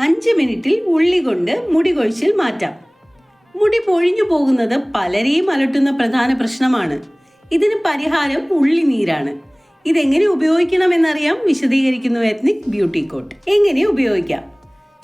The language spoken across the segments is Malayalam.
അഞ്ച് മിനിറ്റിൽ ഉള്ളി കൊണ്ട് മുടി കൊഴിച്ചിൽ മാറ്റാം. മുടി പൊഴിഞ്ഞു പോകുന്നത് പലരെയും അലട്ടുന്ന പ്രധാന പ്രശ്നമാണ്. ഇതിന് പരിഹാരം ഉള്ളി നീരാണ്. ഇതെങ്ങനെ ഉപയോഗിക്കണമെന്നറിയാം വിശദീകരിക്കുന്നു എത്നിക് ബ്യൂട്ടി കോട്ട്. എങ്ങനെ ഉപയോഗിക്കാം?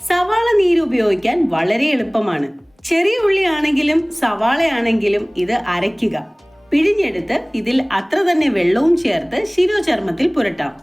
സവാള നീര് ഉപയോഗിക്കാൻ വളരെ എളുപ്പമാണ്. ചെറിയ ഉള്ളിയാണെങ്കിലും സവാളയാണെങ്കിലും ഇത് അരയ്ക്കുക. പിഴിഞ്ഞെടുത്ത് ഇതിൽ അത്ര തന്നെ വെള്ളവും ചേർത്ത് ശിരോചർമ്മത്തിൽ പുരട്ടാം.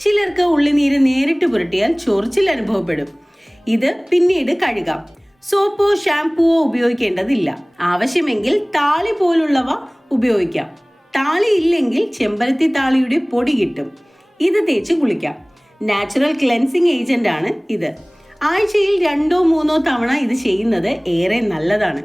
ചിലർക്ക് ഉള്ളിനീര് നേരിട്ട് പുരട്ടിയാൽ ചൊറിച്ചിൽ അനുഭവപ്പെടും. ഇത് പിന്നീട് കഴുകാം. സോപ്പോ ഷാംപൂവോ ഉപയോഗിക്കേണ്ടതില്ല. ആവശ്യമെങ്കിൽ താളി പോലുള്ളവ ഉപയോഗിക്കാം. താളി ഇല്ലെങ്കിൽ ചെമ്പരത്തി താളിയുടെ പൊടി കിട്ടും. ഇത് തേച്ച് കുളിക്കാം. നാച്ചുറൽ ക്ലെൻസിങ് ഏജന്റ് ആണ് ഇത്. ആഴ്ചയിൽ രണ്ടോ മൂന്നോ തവണ ഇത് ചെയ്യുന്നത് ഏറെ നല്ലതാണ്.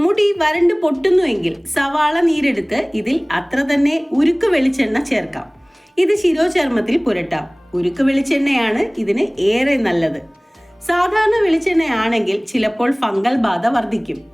മുടി വരണ്ട് പൊട്ടുന്നുവെങ്കിൽ സവാള നീരെടുത്ത് ഇതിൽ അത്ര തന്നെ ഉരുക്ക് വെളിച്ചെണ്ണ ചേർക്കാം. ഇത് ശിരോചർമ്മത്തിൽ പുരട്ടാം. ഉരുക്ക് വെളിച്ചെണ്ണയാണ് ഇതിന് ഏറെ നല്ലത്. സാധാരണ വെളിച്ചെണ്ണയാണെങ്കിൽ ചിലപ്പോൾ ഫംഗൽ ബാധ വർദ്ധിക്കും.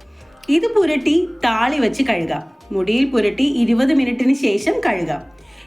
ഇത് പുരട്ടി താളി വെച്ച് കഴുകാം. മുടിയിൽ പുരട്ടി ഇരുപത് മിനിറ്റിന് ശേഷം കഴുകാം.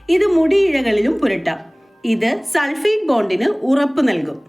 ഇത് മുടിയിഴകളിലും പുരട്ടാം. ഇത് സൾഫേറ്റ് ബോണ്ടിന് ഉറപ്പ് നൽകും.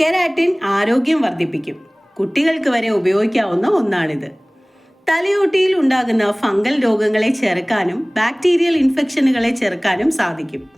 കെരാറ്റിൻ ആരോഗ്യം വർദ്ധിപ്പിക്കും. കുട്ടികൾക്ക് വരെ ഉപയോഗിക്കാവുന്ന ഒന്നാണിത്. തലയോട്ടിയിൽ ഉണ്ടാകുന്ന ഫംഗൽ രോഗങ്ങളെ ചെറുക്കാനും ബാക്ടീരിയൽ ഇൻഫെക്ഷനുകളെ ചെറുക്കാനും സാധിക്കും.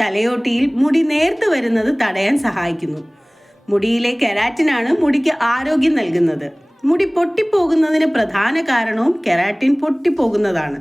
തലയോട്ടിയിൽ മുടി നേർത്ത് വരുന്നത് തടയാൻ സഹായിക്കുന്നു. മുടിയിലെ കെരാറ്റിനാണ് മുടിക്ക് ആരോഗ്യം നൽകുന്നത്. മുടി പൊട്ടിപ്പോകുന്നതിന് പ്രധാന കാരണവും കെരാറ്റിൻ പൊട്ടിപ്പോകുന്നതാണ്.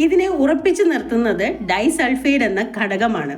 ഇതിനെ ഉറപ്പിച്ചു നിർത്തുന്നത് ഡൈസൾഫൈഡ് എന്ന ഘടകമാണ്.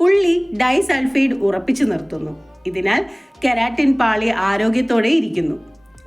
ഉള്ളി ഡൈസൾഫൈഡ് ഉറപ്പിച്ചു നിർത്തുന്നു. ഇതിനാൽ കെരാറ്റിൻ പാളി ആരോഗ്യത്തോടെ ഇരിക്കുന്നു.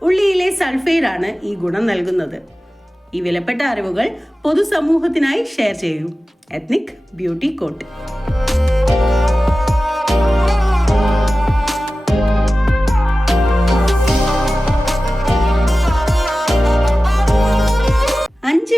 ഉള്ളിയിലെ സൾഫൈഡ് ആണ് ഈ ഗുണം നൽകുന്നത്. ഈ വിലപ്പെട്ട അറിവുകൾ പൊതുസമൂഹത്തിനായി ഷെയർ ചെയ്യൂ. എത്നിക് ബ്യൂട്ടി കോട്ട്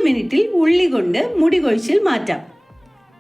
മിനിറ്റിൽ ഉള്ളി കൊണ്ട് മുടി കൊഴിച്ചിൽ മാറ്റാം.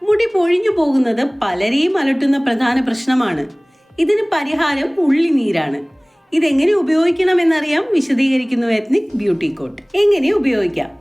മുടി പൊഴിഞ്ഞു പോകുന്നത് പലരെയും അലട്ടുന്ന പ്രധാന പ്രശ്നമാണ്. ഇതിന് പരിഹാരം ഉള്ളി നീരാണ്. ഇതെങ്ങനെ ഉപയോഗിക്കണമെന്നറിയാം വിശദീകരിക്കുന്നു എത്നിക് ബ്യൂട്ടി കോട്ട്. എങ്ങനെ ഉപയോഗിക്കാം?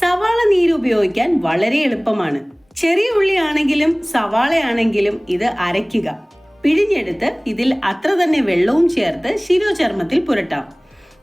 സവാള നീര് ഉപയോഗിക്കാൻ വളരെ എളുപ്പമാണ്. ചെറിയ ഉള്ളിയാണെങ്കിലും സവാളയാണെങ്കിലും ഇത് അരയ്ക്കുക. പിഴിഞ്ഞെടുത്ത് ഇതിൽ അത്ര തന്നെ വെള്ളവും ചേർത്ത് ശിരോചർമ്മത്തിൽ പുരട്ടാം.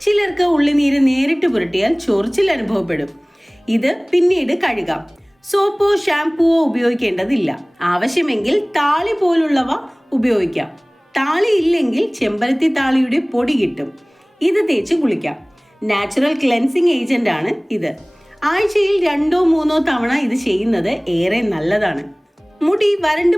ചിലർക്ക് ഉള്ളിനീര് നേരിട്ട് പുരട്ടിയാൽ ചൊറിച്ചിൽ അനുഭവപ്പെടും. ഇത് പിന്നീട് കഴുകാം. സോപ്പോ ഷാംപൂവോ ഉപയോഗിക്കേണ്ടതില്ല. ആവശ്യമെങ്കിൽ താളി പോലുള്ളവ ഉപയോഗിക്കാം. താളി ഇല്ലെങ്കിൽ ചെമ്പരത്തി താളിയുടെ പൊടി കിട്ടും. ഇത് തേച്ച് കുളിക്കാം. നാച്ചുറൽ ക്ലെൻസിങ് ഏജന്റ് ആണ് ഇത്. ആഴ്ചയിൽ രണ്ടോ മൂന്നോ തവണ ഇത് ചെയ്യുന്നത് ഏറെ നല്ലതാണ്. മുടി വരണ്ട്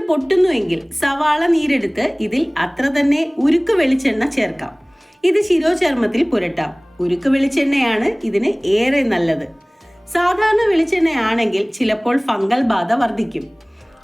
പൊട്ടുന്നുവെങ്കിൽ സവാള നീരെടുത്ത് ഇതിൽ അത്ര തന്നെ ഉരുക്ക് വെളിച്ചെണ്ണ ചേർക്കാം. ഇത് ശിരോചർമ്മത്തിൽ പുരട്ടാം. ഉരുക്ക് വെളിച്ചെണ്ണയാണ് ഇതിന് ഏറെ നല്ലത്. സാധാരണ വെളിച്ചെണ്ണയാണെങ്കിൽ ചിലപ്പോൾ ഫംഗൽ ബാധ വർദ്ധിക്കും.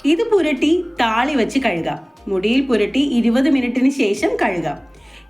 ഇത് പുരട്ടി താളി വെച്ച് കഴുകാം. മുടിയിൽ പുരട്ടി ഇരുപത് മിനിറ്റിന് ശേഷം കഴുകാം.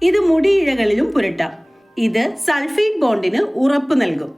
ഇത് മുടിയിഴകളിലും പുരട്ടാം. ഇത് സൾഫേറ്റ് ബോണ്ടിന് ഉറപ്പ് നൽകും.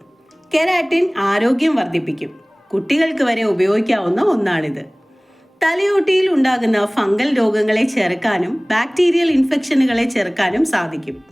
കെരാറ്റിൻ ആരോഗ്യം വർദ്ധിപ്പിക്കും. കുട്ടികൾക്ക് വരെ ഉപയോഗിക്കാവുന്ന ഒന്നാണിത്. തലയോട്ടിയിൽ ഉണ്ടാകുന്ന ഫംഗൽ രോഗങ്ങളെ ചെറുക്കാനും ബാക്ടീരിയൽ ഇൻഫെക്ഷനുകളെ ചെറുക്കാനും സാധിക്കും.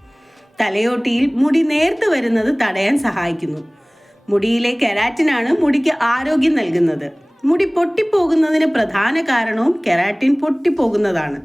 തലയോട്ടിയിൽ മുടി നേർത്ത് വരുന്നത് തടയാൻ സഹായിക്കുന്നു. മുടിയിലെ കെരാറ്റിനാണ് മുടിക്ക് ആരോഗ്യം നൽകുന്നത്. മുടി പൊട്ടിപ്പോകുന്നതിന് പ്രധാന കാരണവും കെരാറ്റിൻ പൊട്ടിപ്പോകുന്നതാണ്.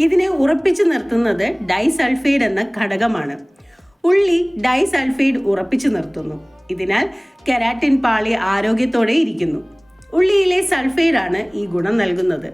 ഇതിനെ ഉറപ്പിച്ചു നിർത്തുന്നത് ഡൈസൾഫൈഡ് എന്ന ഘടകമാണ്. ഉള്ളി ഡൈസൾഫൈഡ് ഉറപ്പിച്ചു നിർത്തുന്നു. ഇതിനാൽ കെരാറ്റിൻ പാളി ആരോഗ്യത്തോടെ ഇരിക്കുന്നു. ഉള്ളിയിലെ സൾഫൈഡ് ആണ് ഈ ഗുണം നൽകുന്നത്.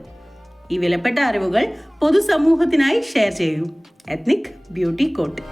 ഈ വിലപ്പെട്ട അറിവുകൾ പൊതുസമൂഹത്തിനായി ഷെയർ ചെയ്യൂ. Ethnic beauty coat